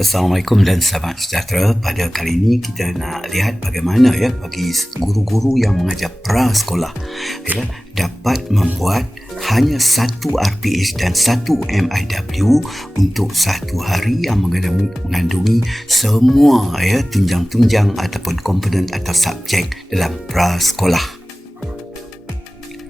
Assalamualaikum dan selamat sejahtera. Pada kali ini kita nak lihat bagaimana ya bagi guru-guru yang mengajar pra sekolah ya, dapat membuat hanya satu RPH dan satu MIW untuk satu hari yang mengandungi, mengandungi semua ya tunjang-tunjang ataupun komponen atau subjek dalam pra sekolah.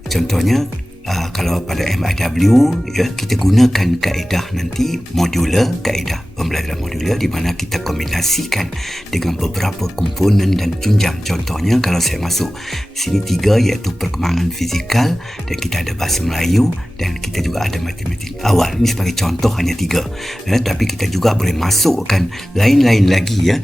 Contohnya uh, kalau pada MIW ya kita gunakan kaedah nanti modular kaedah pembelajaran modular di mana kita kombinasikan dengan beberapa komponen dan junjang contohnya kalau saya masuk sini tiga iaitu perkembangan fizikal dan kita ada bahasa Melayu dan kita juga ada matematik awal. Ini sebagai contoh hanya tiga ya, tapi kita juga boleh masukkan lain-lain lagi ya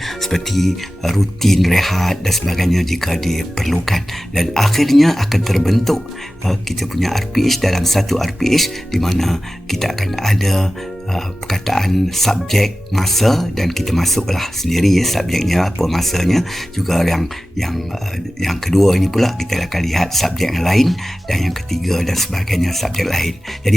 seperti rutin rehat dan sebagainya jika diperlukan. Dan akhirnya akan terbentuk uh, kita punya RPH dalam satu RPH di mana kita akan ada uh, perkataan subjek masa dan kita masuklah sendiri ya subjeknya apa masanya. Juga yang yang uh, yang kedua ini pula kita akan lihat subjek yang lain dan yang ketiga dan sebagainya subjek lain. Jadi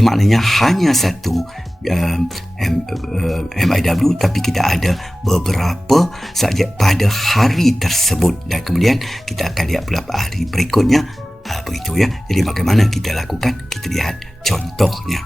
maknanya hanya satu uh, M, uh, MIW tapi kita ada beberapa subjek pada hari tersebut. Dan kemudian kita akan lihat beberapa hari berikutnya Ha, begitu ya. Jadi bagaimana kita lakukan? Kita lihat contohnya.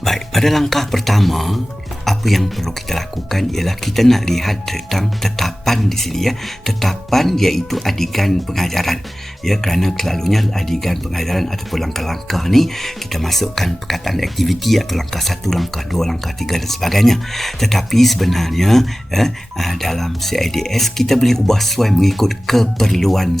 Baik, pada langkah pertama, apa yang perlu kita lakukan ialah kita nak lihat tentang tetapan di sini ya. Tetapan iaitu adigan pengajaran. Ya, kerana selalunya adigan pengajaran ataupun langkah-langkah ni kita masukkan perkataan aktiviti atau langkah satu, langkah dua, langkah tiga dan sebagainya. Tetapi sebenarnya ya, ah, dalam CIDS kita boleh ubah suai mengikut keperluan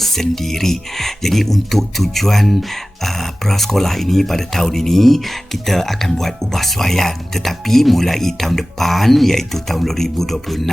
sendiri. Jadi untuk tujuan uh, prasekolah ini pada tahun ini kita akan buat ubah suaian tetapi mulai tahun depan iaitu tahun 2026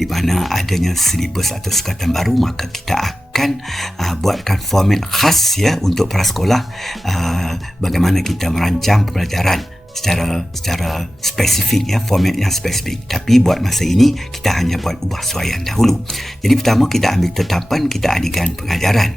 di mana adanya silibus atau sekatan baru maka kita akan uh, buatkan format khas ya untuk prasekolah uh, bagaimana kita merancang pembelajaran secara secara spesifik ya format yang spesifik. Tapi buat masa ini kita hanya buat ubah suaian dahulu. Jadi pertama kita ambil tetapan kita adikan pengajaran.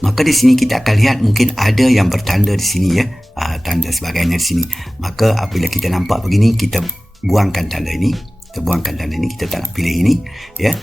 Maka di sini kita akan lihat mungkin ada yang bertanda di sini ya uh, tanda sebagainya di sini. Maka apabila kita nampak begini kita buangkan tanda ini. Kita buangkan tanda ini kita tak nak pilih ini ya.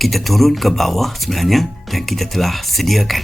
Kita turun ke bawah sebenarnya dan kita telah sediakan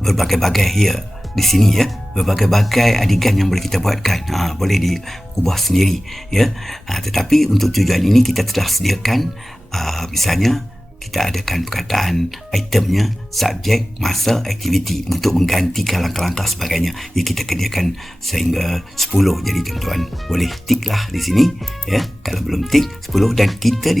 berbagai-bagai here di sini ya. Berbagai-bagai adegan yang boleh kita buatkan. Ha, boleh diubah sendiri ya. Ha, tetapi untuk tujuan ini kita telah sediakan uh, misalnya kita adakan perkataan itemnya subjek masa aktiviti untuk menggantikan langkah-langkah sebagainya. Ya kita kediakan sehingga 10 jadi tuan-tuan boleh tik lah di sini ya. Kalau belum tik 10 dan kita di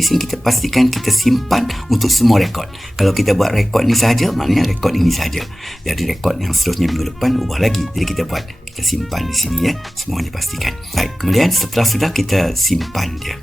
sini kita pastikan kita simpan untuk semua rekod. Kalau kita buat rekod ni saja maknanya rekod ini saja jadi rekod yang seterusnya minggu depan ubah lagi. Jadi kita buat kita simpan di sini ya. Semuanya pastikan. Baik kemudian setelah sudah kita simpan dia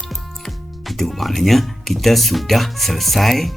itu maknanya kita sudah selesai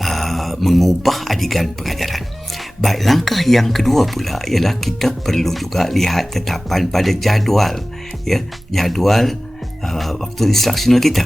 uh, mengubah adegan pengajaran. Baik, langkah yang kedua pula ialah kita perlu juga lihat tetapan pada jadual ya, jadual uh, waktu instruksional kita.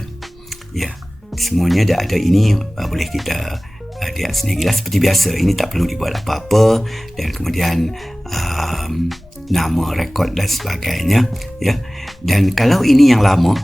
Ya, semuanya dah ada ini uh, boleh kita uh, lihat sendirilah seperti biasa. Ini tak perlu dibuat apa-apa dan kemudian um, nama rekod dan sebagainya ya. Dan kalau ini yang lama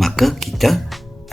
maka kita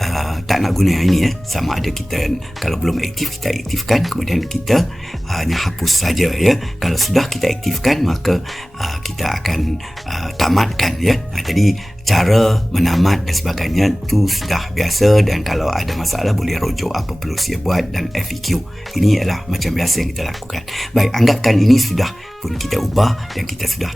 uh, tak nak guna yang ini ya. Sama ada kita kalau belum aktif kita aktifkan kemudian kita uh, hanya hapus saja ya. Kalau sudah kita aktifkan maka uh, kita akan uh, tamatkan ya. Uh, jadi cara menamat dan sebagainya tu sudah biasa dan kalau ada masalah boleh rujuk apa perlu saya buat dan FAQ. Ini adalah macam biasa yang kita lakukan. Baik, anggapkan ini sudah pun kita ubah dan kita sudah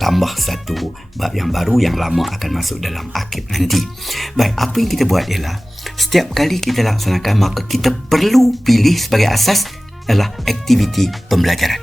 tambah satu bab yang baru yang lama akan masuk dalam akhir nanti. Baik, apa yang kita buat ialah setiap kali kita laksanakan maka kita perlu pilih sebagai asas adalah aktiviti pembelajaran.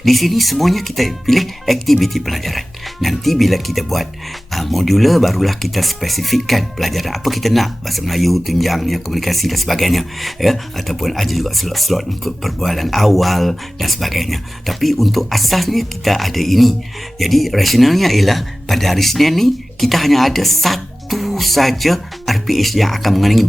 Di sini semuanya kita pilih aktiviti pelajaran. Nanti bila kita buat uh, modular barulah kita spesifikkan pelajaran apa kita nak bahasa Melayu, tunjangnya, komunikasi dan sebagainya ya ataupun ada juga slot-slot untuk perbualan awal dan sebagainya. Tapi untuk asasnya kita ada ini. Jadi rasionalnya ialah pada hari Senin ni kita hanya ada satu satu saja RPH yang akan mengandungi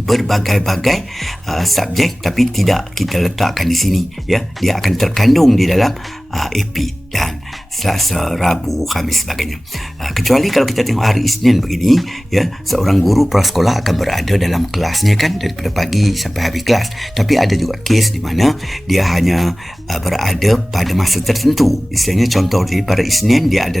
berbagai-bagai uh, subjek tapi tidak kita letakkan di sini ya. Dia akan terkandung di dalam uh, AP dan Selasa, Rabu, Khamis sebagainya. Uh, kecuali kalau kita tengok hari Isnin begini, ya, seorang guru prasekolah akan berada dalam kelasnya kan daripada pagi sampai habis kelas. Tapi ada juga kes di mana dia hanya uh, berada pada masa tertentu. Istilahnya contoh di pada Isnin dia ada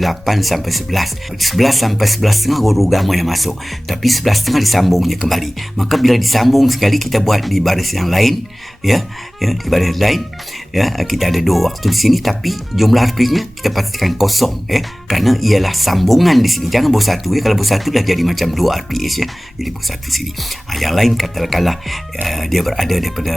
8 sampai 11. 11 sampai 11 setengah guru agama yang masuk. Tapi 11 setengah disambungnya kembali. Maka bila disambung sekali kita buat di baris yang lain, ya, ya baris lain, ya, kita ada dua waktu di sini tapi jumlah harfiahnya kita pastikan kosong ya. Kerana ialah sambungan di sini. Jangan bersatu ya. Kalau bersatu dah jadi macam dua RPS ya. Jadi bersatu sini. Ha, yang lain katakanlah uh, dia berada daripada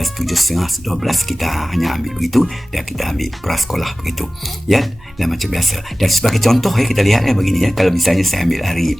7.30 12 kita hanya ambil begitu dan kita ambil prasekolah begitu ya. Dan macam biasa. Dan sebagai contoh ya kita lihat ya begini ya. Kalau misalnya saya ambil hari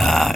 uh,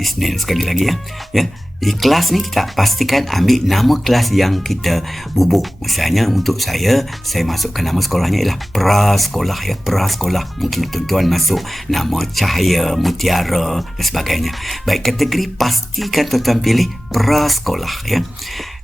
Isnin sekali lagi ya ya di kelas ni kita pastikan ambil nama kelas yang kita bubuh. Misalnya untuk saya, saya masukkan nama sekolahnya ialah Prasekolah ya, Prasekolah. Mungkin tuan-tuan masuk nama Cahaya, Mutiara dan sebagainya. Baik kategori pastikan tuan-tuan pilih Prasekolah ya.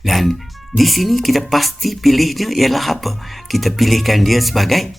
Dan di sini kita pasti pilihnya ialah apa? Kita pilihkan dia sebagai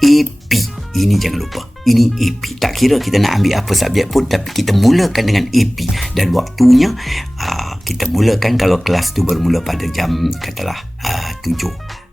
AP. Ini jangan lupa ini AP. Tak kira kita nak ambil apa subjek pun tapi kita mulakan dengan AP dan waktunya uh, kita mulakan kalau kelas tu bermula pada jam katalah uh,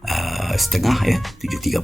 uh, setengah ya 7.30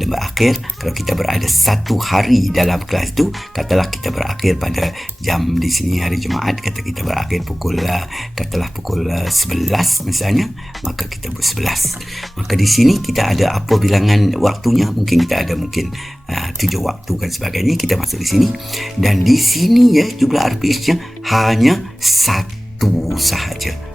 dan berakhir kalau kita berada satu hari dalam kelas tu katalah kita berakhir pada jam di sini hari Jumaat kata kita berakhir pukul uh, katalah pukul uh, 11 misalnya maka kita buat 11 maka di sini kita ada apa bilangan waktunya? Mungkin kita ada mungkin uh, tujuh waktu kan sebagainya kita masuk di sini. Dan di sini ya jumlah RPS nya hanya satu sahaja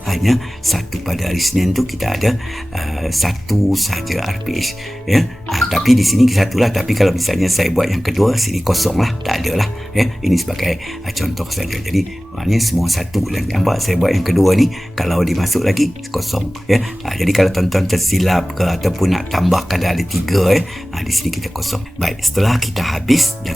hanya satu pada hari Senin tu kita ada uh, satu saja RPH ya. Uh, tapi di sini satu lah. Tapi kalau misalnya saya buat yang kedua sini kosong lah. Tak ada lah ya. Ini sebagai uh, contoh saja. Jadi maknanya semua satu dan nampak saya buat yang kedua ni kalau dimasuk lagi kosong ya. Uh, jadi kalau tuan-tuan tersilap ke ataupun nak tambah kadar ada tiga ya uh, di sini kita kosong. Baik setelah kita habis dan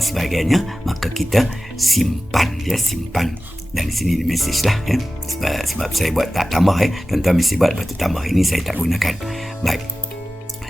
sebagainya maka kita simpan ya simpan dan di sini message lah ya. sebab, sebab saya buat tak tambah ya. tuan-tuan mesti buat batu tambah. Ini saya tak gunakan. Baik.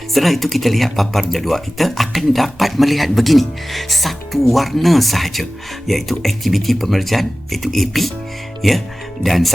Setelah itu kita lihat papar jadual kita akan dapat melihat begini. Satu warna sahaja iaitu aktiviti pembelajaran iaitu AP ya. Dan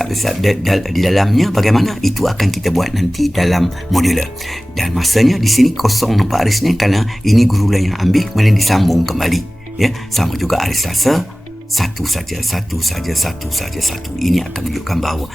di dalamnya bagaimana itu akan kita buat nanti dalam modular dan masanya di sini kosong nampak hari Senin kerana ini guru lain yang ambil kemudian disambung kembali ya. Sama juga hari Selasa satu saja, satu saja, satu saja, satu. Ini akan menunjukkan bahawa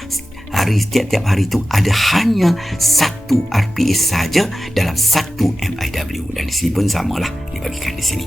hari setiap-tiap hari itu ada hanya satu RPS saja dalam satu MIW dan di sini pun samalah dibagikan di sini.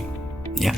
Ya.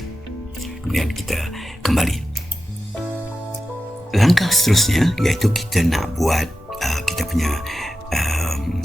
Kemudian kita kembali. Langkah seterusnya iaitu kita nak buat uh, kita punya um,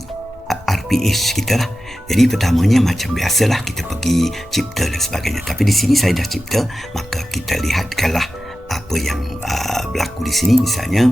RPH kita lah. Jadi pertamanya macam biasalah kita pergi cipta dan sebagainya. Tapi di sini saya dah cipta, maka kita lihatkanlah apa yang uh, berlaku di sini. Misalnya,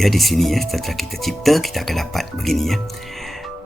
ya di sini ya, setelah kita cipta, kita akan dapat begini ya.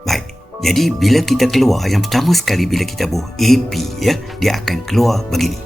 Baik. Jadi bila kita keluar, yang pertama sekali bila kita buh AP ya, dia akan keluar begini.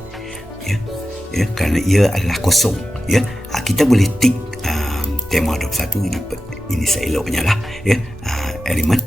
Ya. Ya, kerana ia adalah kosong. Ya. Uh, kita boleh tick um, tema 21 ini ini seeloknya lah ya uh, elemen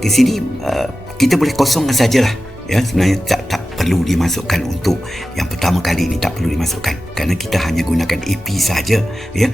di sini uh, kita boleh kosongkan sajalah ya sebenarnya tak perlu dimasukkan untuk yang pertama kali ini tak perlu dimasukkan. Kerana kita hanya gunakan AP saja ya.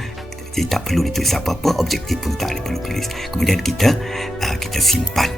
Jadi tak perlu ditulis apa-apa objektif pun tak perlu tulis kemudian kita uh, kita simpan.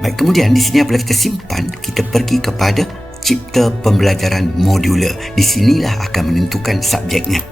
Baik kemudian di sini apabila kita simpan kita pergi kepada cipta pembelajaran modular. Di sinilah akan menentukan subjeknya.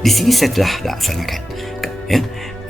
Di sini saya telah laksanakan ya.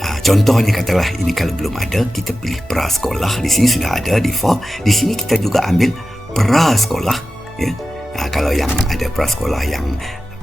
Ha, contohnya katalah ini kalau belum ada kita pilih pra sekolah di sini sudah ada default. Di sini kita juga ambil pra sekolah ya. Ha, kalau yang ada pra sekolah yang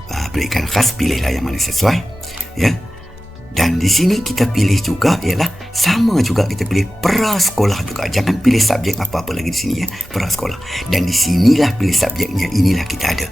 uh, berikan khas pilihlah yang mana sesuai ya. Dan di sini kita pilih juga ialah sama juga kita pilih pra sekolah juga. Jangan pilih subjek apa-apa lagi di sini ya, pra sekolah. Dan di sinilah pilih subjeknya inilah kita ada.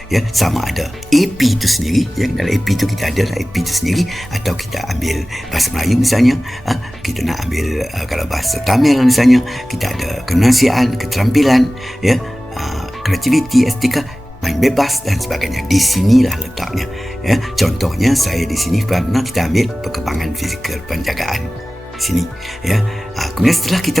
Ya, sama ada AP itu sendiri, ya dalam AP itu kita ada lah AP itu sendiri atau kita ambil bahasa Melayu misalnya, ha, kita nak ambil uh, kalau bahasa Tamil misalnya, kita ada kemenasiaan, keterampilan, ya, uh, kreativiti, estetika main bebas dan sebagainya. Di sinilah letaknya. Ya, contohnya saya di sini pernah kita ambil perkembangan fizikal penjagaan sini. Ya, uh, kemudian setelah kita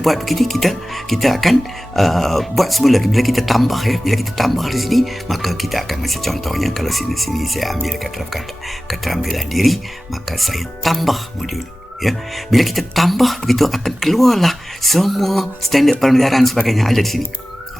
buat begini kita kita akan uh, buat semula. Bila kita tambah ya bila kita tambah di sini maka kita akan macam contohnya. Kalau sini sini saya ambil kata kata keterampilan diri maka saya tambah modul ya. Bila kita tambah begitu akan keluarlah semua standard pembelajaran sebagainya ada di sini.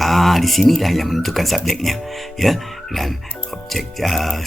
Ah di sinilah yang menentukan subjeknya ya. Dan objek uh,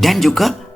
dan juga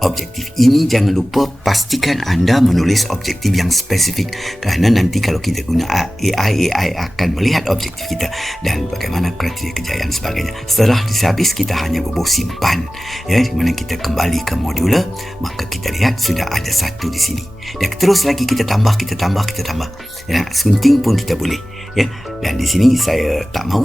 objektif. Ini jangan lupa pastikan anda menulis objektif yang spesifik kerana nanti kalau kita guna AI AI akan melihat objektif kita dan bagaimana kriteria kejayaan sebagainya. Setelah habis kita hanya bubuh simpan ya di mana kita kembali ke modular maka kita lihat sudah ada satu di sini. Dan terus lagi kita tambah kita tambah kita tambah. Dan sunting pun kita boleh ya. Dan di sini saya tak mahu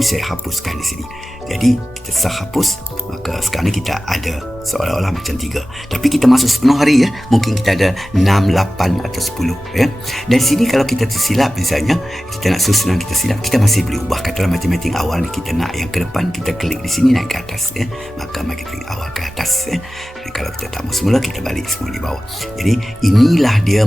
saya hapuskan di sini. Jadi kita sah hapus maka sekarang kita ada seolah-olah macam tiga. Tapi kita masuk sepenuh hari ya. Mungkin kita ada enam, lapan atau sepuluh ya. Dan sini kalau kita tersilap misalnya kita nak susunan kita silap kita masih boleh ubah katalah matematik awal ni. Kita nak yang ke depan kita klik di sini naik ke atas ya. Maka matematik awal ke atas ya. Dan kalau kita tak mau semula kita balik semua di bawah. Jadi inilah dia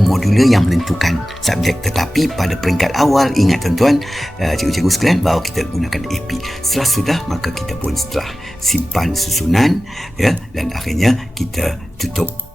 modular yang menentukan subjek. Tetapi pada peringkat awal ingat tuan-tuan uh, cikgu-cikgu sekalian bahawa kita gunakan AP setelah sudah maka kita pun setelah simpan susunan ya dan akhirnya kita tutup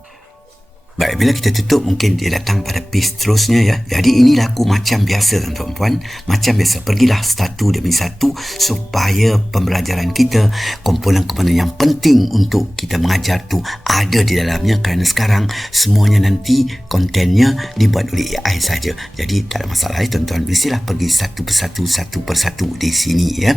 Baik, bila kita tutup mungkin dia datang pada piece terusnya ya. Jadi ini laku macam biasa tuan-tuan puan. Macam biasa. Pergilah satu demi satu supaya pembelajaran kita, komponen-komponen yang penting untuk kita mengajar tu ada di dalamnya kerana sekarang semuanya nanti kontennya dibuat oleh AI saja. Jadi tak ada masalah ya tuan-tuan. Mestilah pergi satu persatu, satu persatu di sini ya.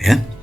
Ya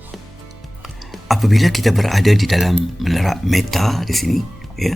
apabila kita berada di dalam menerap meta di sini ya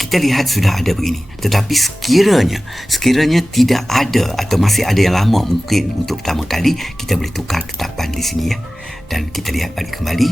kita lihat sudah ada begini. Tetapi sekiranya sekiranya tidak ada atau masih ada yang lama mungkin untuk pertama kali kita boleh tukar tetapan di sini ya. Dan kita lihat balik kembali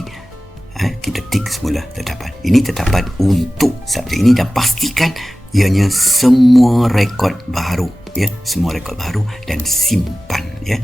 eh, kita tik semula tetapan. Ini tetapan untuk subjek ini dan pastikan ianya semua rekod baru ya semua rekod baru dan simpan ya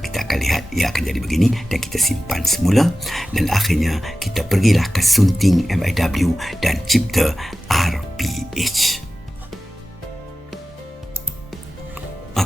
kita akan lihat ia akan jadi begini dan kita simpan semula. Dan akhirnya kita pergilah ke sunting MIW dan cipta RPH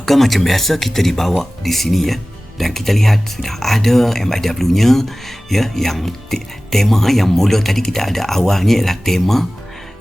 maka macam biasa kita dibawa di sini ya. Dan kita lihat sudah ada MIW-nya ya yang te- tema yang mula tadi kita ada awalnya ialah tema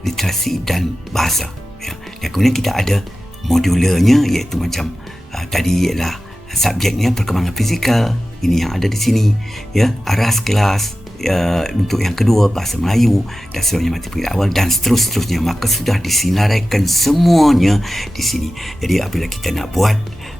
literasi dan bahasa ya. Dan kemudian kita ada modularnya iaitu macam uh, tadi ialah subjeknya perkembangan fizikal ini yang ada di sini ya. Aras kelas uh, untuk yang kedua bahasa Melayu dan seterusnya matematik awal dan seterusnya maka sudah disinaraikan semuanya di sini. Jadi apabila kita nak buat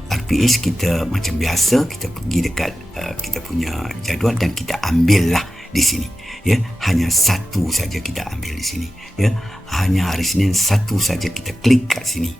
RPH kita macam biasa kita pergi dekat uh, kita punya jadual dan kita ambillah di sini ya. Hanya satu saja kita ambil di sini ya. Hanya hari Senin satu saja kita klik kat sini.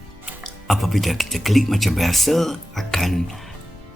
Apabila kita klik macam biasa akan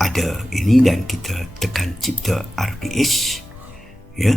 ada ini dan kita tekan cipta RPH ya.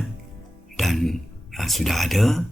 Dan uh, sudah ada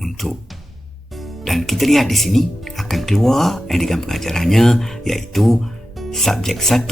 untuk dan kita lihat di sini akan keluar edikan pengajarannya iaitu subjek 1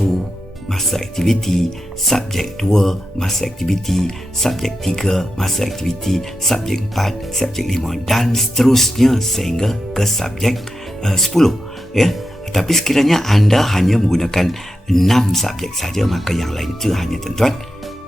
masa aktiviti, subjek 2 masa aktiviti, subjek 3 masa aktiviti, subjek 4, subjek 5 dan seterusnya sehingga ke subjek uh, 10 ya tapi sekiranya anda hanya menggunakan enam subjek saja maka yang lain itu hanya tuan-tuan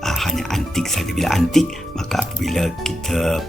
uh, hanya antik saja. Bila antik maka apabila kita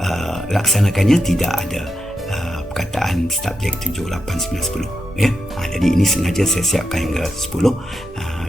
uh, laksanakannya tidak ada uh, perkataan subjek 7 8 9 10 ya. Uh, jadi ini sengaja saya siapkan hingga 10 uh,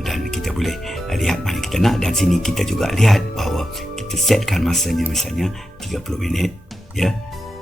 dan kita boleh lihat mana kita nak. Dan sini kita juga lihat bahawa kita setkan masanya misalnya 30 minit ya.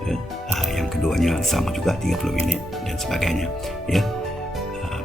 Uh, yang keduanya sama juga 30 minit dan sebagainya ya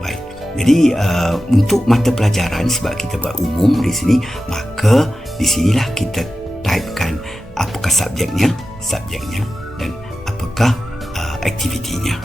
baik jadi uh, untuk mata pelajaran sebab kita buat umum di sini maka di sinilah kita typekan apakah subjeknya, subjeknya dan apakah uh, aktivitinya.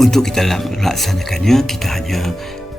Untuk kita laksanakannya kita hanya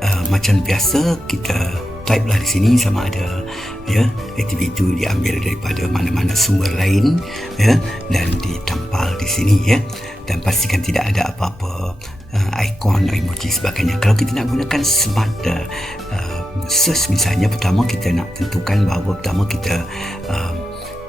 uh, macam biasa kita type lah di sini sama ada ya aktiviti itu diambil daripada mana-mana sumber lain ya dan ditampal di sini ya dan pastikan tidak ada apa-apa uh, ikon emoji sebagainya. Kalau kita nak gunakan smart uh, uh, search misalnya pertama kita nak tentukan bahawa pertama kita uh,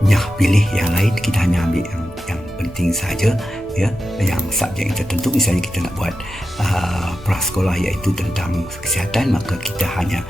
nyah pilih yang lain. Kita hanya ambil yang yang penting saja ya. Yang subjek yang tertentu misalnya kita nak buat uh, prasekolah iaitu tentang kesihatan maka kita hanya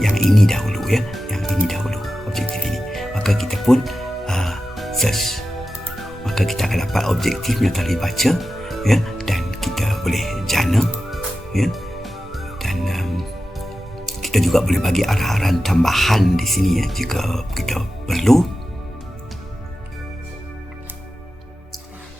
yang ini dahulu ya. Yang ini dahulu objektif ini. Maka kita pun uh, search maka kita akan dapat objektifnya tadi baca ya dan kita boleh jana ya. Dan um, kita juga boleh bagi arahan tambahan di sini ya jika kita perlu.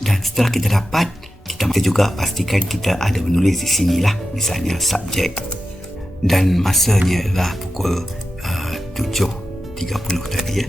Dan setelah kita dapat kita juga pastikan kita ada menulis di sini lah misalnya subjek. Dan masanya lah pukul uh, 7.30 tadi ya.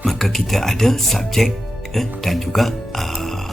Maka kita ada subjek eh, dan juga uh,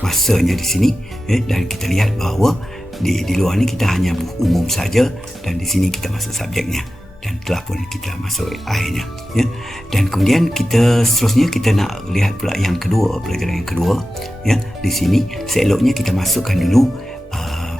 masanya di sini eh, dan kita lihat bahawa di di luar ni kita hanya umum saja dan di sini kita masuk subjeknya dan telah pun kita masuk airnya ya. Dan kemudian kita seterusnya kita nak lihat pula yang kedua pelajaran yang kedua ya. Di sini seeloknya kita masukkan dulu uh,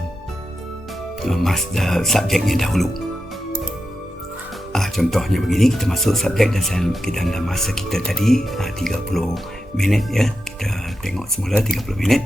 mas, uh, subjeknya dahulu contohnya begini kita masuk subjek dan saya dalam masa kita tadi uh, 30 minit ya. Kita tengok semula 30 minit.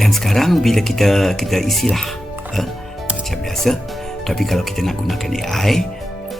Dan sekarang bila kita kita isilah uh, macam biasa. Tapi kalau kita nak gunakan AI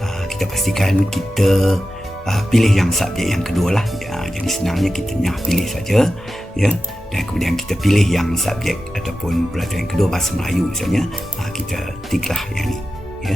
Ah, kita pastikan kita uh, pilih yang subjek yang kedua lah. Ya, jadi senangnya kita nyah pilih saja ya. Dan kemudian kita pilih yang subjek ataupun pelajaran yang kedua bahasa Melayu misalnya. Uh, kita tiklah yang ni ya.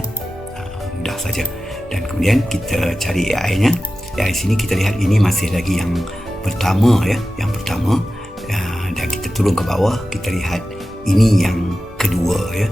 Uh, mudah saja dan kemudian kita cari AI nya. AI sini kita lihat ini masih lagi yang pertama ya yang pertama. Uh, dan kita turun ke bawah kita lihat ini yang kedua ya.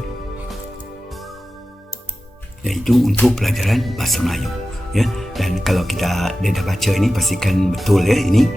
Iaitu untuk pelajaran bahasa Melayu ya. Dan kalau kita dia dah baca ini pastikan betul ya ini.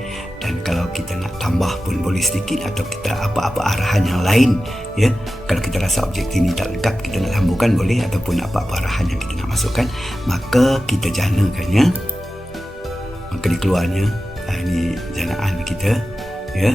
Dan kalau kita nak tambah pun boleh sedikit atau kita apa-apa arahan yang lain ya. Kalau kita rasa objek ini tak lengkap kita nak tambahkan boleh ataupun apa-apa arahan yang kita nak masukkan maka kita janakannya maka dikeluarnya ah, ini janaan kita ya.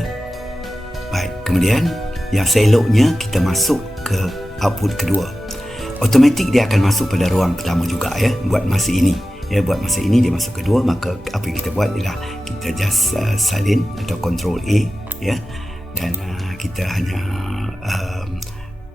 Baik kemudian yang seeloknya kita masuk ke output kedua. Automatik dia akan masuk pada ruang pertama juga ya buat masa ini ya buat masa ini dia masuk kedua maka apa yang kita buat ialah kita just uh, salin atau control A ya. Dan uh, kita hanya um,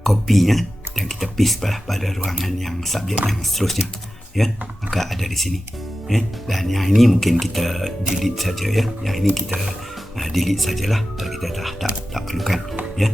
copy ya dan kita paste pada, pada ruangan yang subjek yang seterusnya ya. Maka ada di sini ya. Dan yang ini mungkin kita delete saja ya. Yang ini kita uh, delete sajalah. Kalau kita dah tak tak perlukan Ya,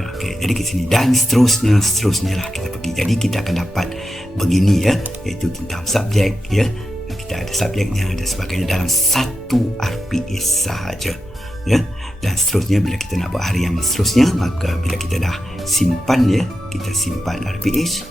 okay, jadi ke sini dan seterusnya seterusnya lah kita pergi. Jadi kita akan dapat begini ya, iaitu tentang subjek ya. Kita ada subjeknya dan sebagainya dalam satu RPS sahaja. Ya. Dan seterusnya bila kita nak buat hari yang seterusnya, maka bila kita dah simpan ya, kita simpan RPS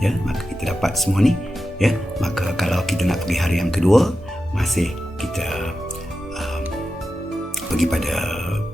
ya, maka kita dapat semua ni ya. Maka kalau kita nak pergi hari yang kedua, masih kita um, pergi pada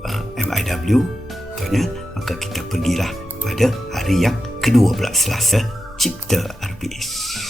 uh, MIW contohnya maka kita pergilah pada hari yang kedua pula Selasa cipta RPS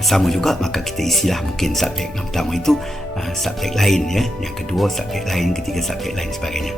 sama juga maka kita isilah mungkin subjek yang pertama itu uh, subjek lain ya. Yang kedua subjek lain ketiga subjek lain sebagainya.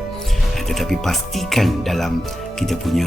Uh, tetapi pastikan dalam kita punya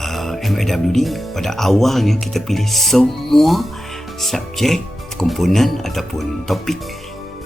uh, MIW ni pada awalnya kita pilih semua subjek komponen ataupun topik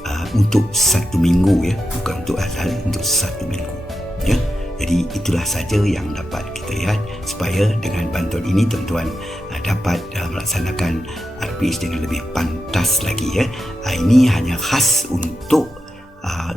uh, untuk satu minggu ya. Bukan untuk azal untuk satu minggu ya jadi itulah saja yang dapat kita lihat supaya dengan bantuan ini tuan-tuan uh, dapat uh, melaksanakan RPS dengan lebih pantas lagi ya. Ini hanya khas untuk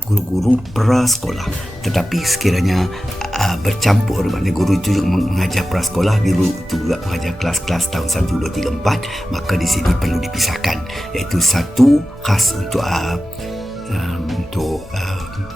guru-guru prasekolah. Tetapi sekiranya bercampur maknanya guru itu juga mengajar prasekolah, guru itu juga mengajar kelas-kelas tahun 1 2 3 4, maka di sini perlu dipisahkan iaitu satu khas untuk untuk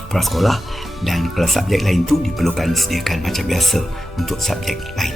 prasekolah dan kalau subjek lain tu diperlukan disediakan macam biasa untuk subjek lain.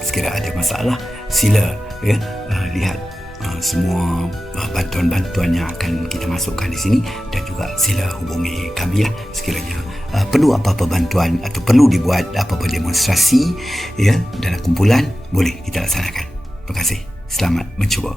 Sekiranya ada masalah, sila ya uh, lihat uh, semua uh, bantuan-bantuan yang akan kita masukkan di sini dan juga sila hubungi kami lah sekiranya uh, perlu apa-apa bantuan atau perlu dibuat apa-apa demonstrasi ya dalam kumpulan boleh kita laksanakan. Terima kasih. Selamat mencuba.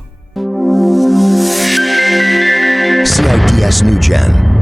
CITS New Gen